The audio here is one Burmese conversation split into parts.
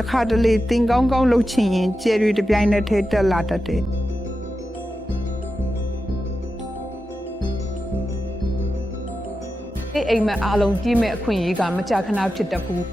တစ်ခါတလေတင်ကောင်းကောင်းလှုပ်ချင်ရင်ကျယ်ရီတစ်ပြိုင်နက်ထဲတက်လာတတ်တယ်အဲ့အိမ်မက်အားလုံးကြီးမဲ့အခွင့်အရေးကမကြာခဏဖြစ်တတ်ဘူး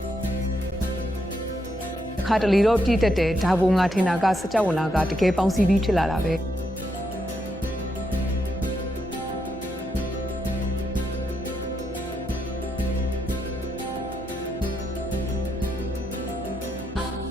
ခါတလီတော့ပြည့်တက်တယ်ဒါဘုံငါထင်တာကစကြဝဠာကတကယ်ပေါင်းစည်းပြီးဖြစ်လာတာပဲ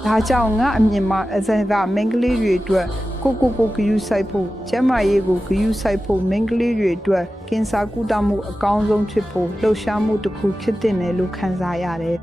ဒါကြောင့်ငါအမြင်မှာအစံကမင်္ဂလေးတွေအတွက်ကိုကိုကိုဂယူဆိုင်ဖို့ကျမ်းမာရေးကိုဂယူဆိုင်ဖို့မင်္ဂလေးတွေအတွက်ကင်ဆာကုသမှုအကောင်းဆုံးဖြစ်ဖို့လှုပ်ရှားမှုတစ်ခုဖြစ်တဲ့နယ်လို့ခံစားရတယ်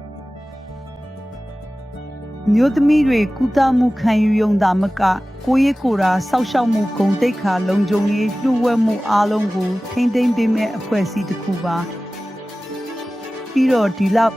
မျိုးသမီးတွေကုသမှုခံယူရုံသာမကကိုယ့်ရဲ့ကိုယ်ရာစောက်ရှောက်မှုဂုံတိတ်ခါလုံခြုံရေးလှူဝဲမှုအားလုံးကိုထိမ့်သိမ့်ပေးမဲ့အဖွဲ့အစည်းတစ်ခုပါပြီးတော့ဒီလောက်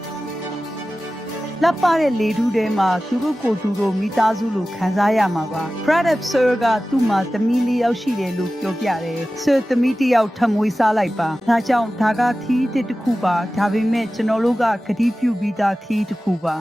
လက်ပါတဲ့လေထူးထဲမှာသူတို့ကိုယ်သူတို့မိသားစုလိုခံစားရမှာပါ Pradap Sir ကသူ့မှာသမီးလေးယောက်ရှိတယ်လို့ပြောပြတယ် Sir သမီးတစ်ယောက်ထပ်မွေးစားလိုက်ပါဒါကြောင့်ဒါကသီးတစ်တစ်ခုပါဒါပေမဲ့ကျွန်တော်တို့ကဂတိပြုပြီးသားသီးတစ်ခုပါ